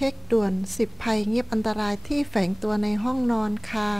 เช็คด่วน 10 ภัยเงียบอันตรายที่แฝงตัวในห้องนอนค่ะ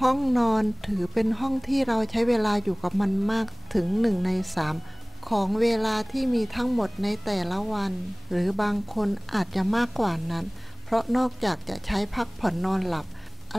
ห้องนอนถือเป็นห้องที่เราใช้เวลาอยู่กับมันมากถึง 1 ใน 3 ของเวลาที่มีทั้งหมดในแต่ละวัน หรือบางคนอาจจะมากกว่านั้น เพราะนอกจากจะใช้พักผ่อนนอนหลับ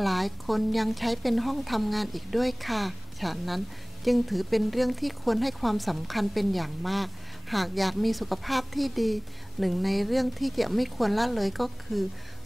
หลายคนยังใช้เป็นห้องทำงานอีกด้วยค่ะ ฉะนั้น จึงถือเป็นเรื่องที่ควรให้ความสำคัญเป็นอย่างมาก หากอยากมีสุขภาพที่ดี หนึ่งในเรื่องที่จะไม่ควรละเลยก็คือ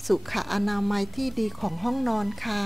สุขอนามัยที่ดีของห้องนอนค่ะ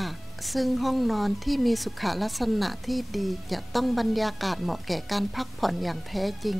ซึ่งห้องนอนที่มีสุขลักษณะที่ดีจะต้องบรรยากาศเหมาะแก่การพักผ่อนอย่างแท้จริง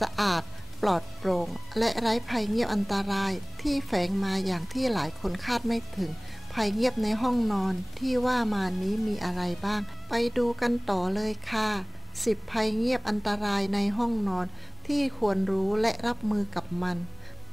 สะอาดปลอดโปร่งและไร้ภัยเงียบอันตรายที่แฝงมาอย่างที่หลายคนคาดไม่ถึง ภัยเงียบในห้องนอนที่ว่ามานี้มีอะไรบ้าง ไปดูกันต่อเลยค่ะ 10 ภัยเงียบอันตรายในห้องนอนที่ควรรู้และรับมือกับมัน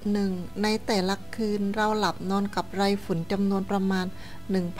1. ในแต่ละคืนเราหลับนอนกับไรฝุ่นจำนวนประมาณ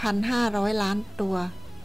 1,500 ล้านตัว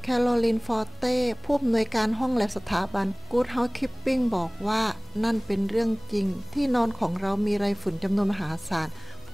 แคโรลินฟอร์เต้ผู้อำนวยการห้องและสถาบัน Good Housekeeping บอกว่านั่นเป็นเรื่องจริงที่นอนของเรามีไรฝุ่นจำนวนมหาศาล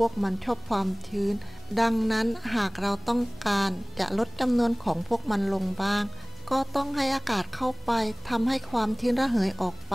วกมันชอบความชื้น ดังนั้นหากเราต้องการจะลดจำนวนของพวกมันลงบ้าง ก็ต้องให้อากาศเข้าไปทำให้ความชื้นระเหยออกไป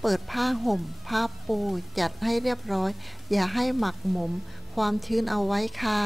เปิดผ้าห่ม ผ้าปูจัดให้เรียบร้อย อย่าให้หมักหมม ความชื้นเอาไว้ค่ะ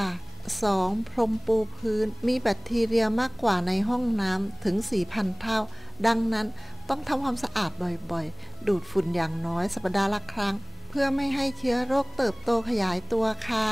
2. พรมปูพื้นมีแบคทีเรียมากกว่าในห้องน้ำถึง 4,000 เท่า ดังนั้นต้องทำความสะอาดบ่อยๆ ดูดฝุ่นอย่างน้อยสัปดาห์ละครั้ง เพื่อไม่ให้เชื้อโรคเติบโตขยายตัวค่ะ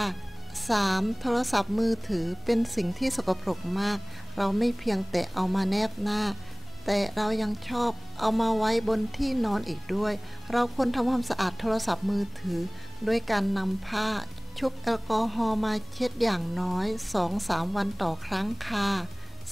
3. โทรศัพท์มือถือเป็นสิ่งที่สกปรกมาก เราไม่เพียงแต่เอามาแนบหน้า แต่เรายังชอบเอามาไว้บนที่นอนอีกด้วย เราควรทำความสะอาดโทรศัพท์มือถือ ด้วยการนำผ้า ชุบแอลกอฮอล์มาเช็ดอย่างน้อย 2-3 วันต่อครั้งค่ะ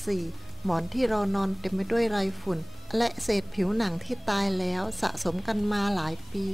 4. หมอนที่เรานอนเต็มไปด้วยไรฝุ่น และเศษผิวหนังที่ตายแล้วสะสมกันมาหลายปี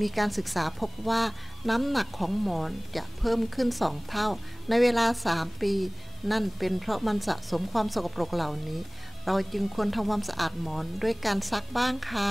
มีการศึกษาพบว่าน้ำหนักของหมอนจะเพิ่มขึ้น2เท่า ในเวลา 3 ปี นั่นเป็นเพราะมันสะสมความสกปรกเหล่านี้ เราจึงควรทำความสะอาดหมอนด้วยการซักบ้างค่ะ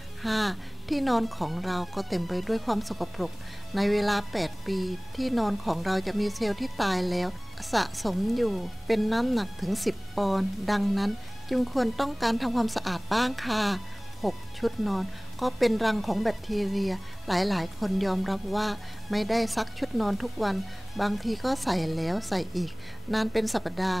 5. ที่นอนของเราก็เต็มไปด้วยความสกปรก ในเวลา 8 ปี ที่นอนของเราจะมีเซลล์ที่ตายแล้ว สะสมอยู่เป็นน้ำหนักถึง 10 ปอนด์ดังนั้น จึงควรต้องการทำความสะอาดบ้างค่ะ 6. ชุดนอน ก็เป็นรังของแบคทีเรีย หลายๆ คนยอมรับว่าไม่ได้ซักชุดนอนทุกวัน บางทีก็ใส่แล้วใส่อีก นานเป็นสัปดาห์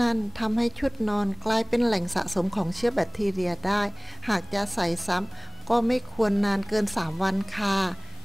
นั่นทำให้ชุดนอนกลายเป็นแหล่งสะสมของเชื้อแบคทีเรียได้ หากจะใส่ซ้ำก็ไม่ควรนานเกิน 3 วันค่ะ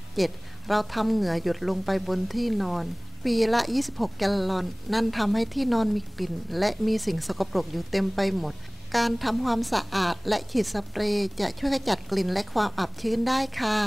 7. เราทำเหงื่อหยดลงไปบนที่นอน ปีละ 26 แกลลอน นั่นทำให้ที่นอนมีกลิ่น และมีสิ่งสกปรกอยู่เต็มไปหมด การทำความสะอาดและฉีดสเปรย์จะช่วยขจัดกลิ่นและความอับชื้นได้ค่ะ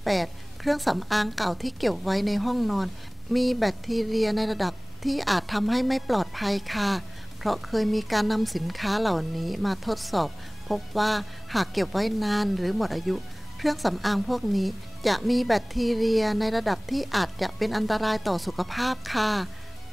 8. เครื่องสำอางเก่าที่เก็บไว้ในห้องนอน มีแบคทีเรียในระดับที่อาจทำให้ไม่ปลอดภัยค่ะ เพราะเคยมีการนำสินค้าเหล่านี้มาทดสอบ พบว่าหากเก็บไว้นานหรือหมดอายุ เครื่องสำอางพวกนี้จะมีแบคทีเรียในระดับที่อาจจะเป็นอันตรายต่อสุขภาพค่ะ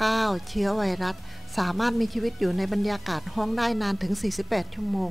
9. เชื้อไวรัส สามารถมีชีวิตอยู่ในบรรยากาศห้องได้นานถึง 48 ชั่วโมง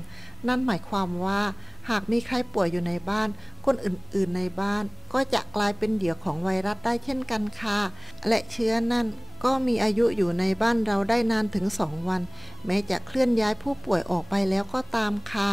นั่นหมายความว่า หากมีใครป่วยอยู่ในบ้าน คนอื่นๆในบ้าน ก็จะกลายเป็นเหยื่อของไวรัสได้เช่นกันค่ะ และเชื้อนั่นก็มีอายุอยู่ในบ้านเราได้นานถึง 2 วัน แม้จะเคลื่อนย้ายผู้ป่วยออกไปแล้วก็ตามค่ะ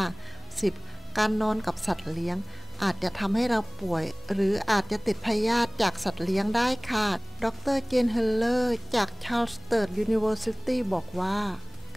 10. การนอนกับสัตว์เลี้ยง อาจจะทำให้เราป่วย หรืออาจจะติดพยาธิจากสัตว์เลี้ยงได้ค่ะ ดรเจนเฮลเลอร์ จาก Charles Sturt University บอกว่า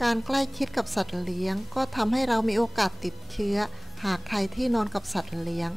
การใกล้ชิดกับสัตว์เลี้ยง ก็ทำให้เรามีโอกาสติดเชื้อ หากใครที่นอนกับสัตว์เลี้ยง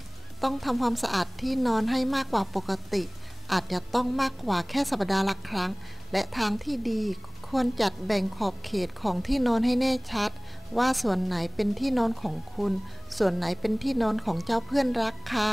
ต้องทำความสะอาดที่นอนให้มากกว่าปกติ อาจจะต้องมากกว่าแค่สัปดาห์ละครั้ง และทางที่ดี ควรจัดแบ่งขอบเขตของที่นอนให้แน่ชัด ว่าส่วนไหนเป็นที่นอนของคุณ ส่วนไหนเป็นที่นอนของเจ้าเพื่อนรักค่ะ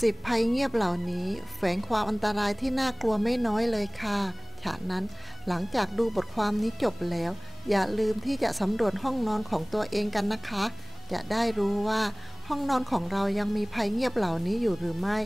สิบภัยเงียบเหล่านี้ แฝงความอันตรายที่น่ากลัวไม่น้อยเลยค่ะฉะนั้นหลังจากดูบทความนี้จบแล้ว อย่าลืมที่จะสำรวจห้องนอนของตัวเองกันนะคะ จะได้รู้ว่าห้องนอนของเรายังมีภัยเงียบเหล่านี้อยู่หรือไม่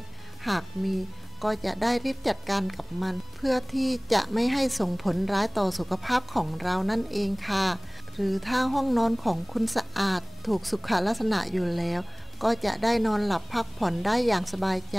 หากมี ก็จะได้รีบจัดการกับมัน เพื่อที่จะไม่ให้ส่งผลร้ายต่อสุขภาพของเรานั่นเองค่ะ หรือถ้าห้องนอนของคุณสะอาดถูกสุขลักษณะอยู่แล้ว ก็จะได้นอนหลับพักผ่อนได้อย่างสบายใจ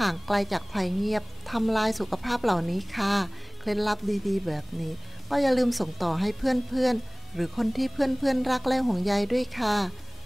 ห่างไกลจากภัยเงียบทำลายสุขภาพเหล่านี้ค่ะ เคล็ดลับดีๆ แบบนี้ ก็อย่าลืมส่งต่อให้เพื่อนๆ หรือคนที่เพื่อนๆรักและห่วงใยด้วยค่ะ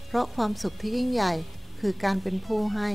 เพราะความสุขที่ยิ่งใหญ่คือการเป็นผู้ให้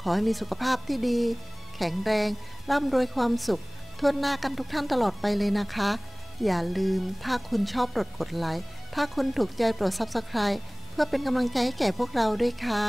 ขอให้มีสุขภาพที่ดี แข็งแรง ร่ำรวยความสุขทวนหน้ากันทุกท่านตลอดไปเลยนะคะ อย่าลืมถ้าคุณชอบโปรดกดไลค์ ถ้าคุณถูกใจโปรด Subscribe เพื่อเป็นกำลังใจให้แก่พวกเราด้วยค่ะ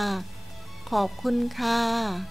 ขอบคุณค่ะ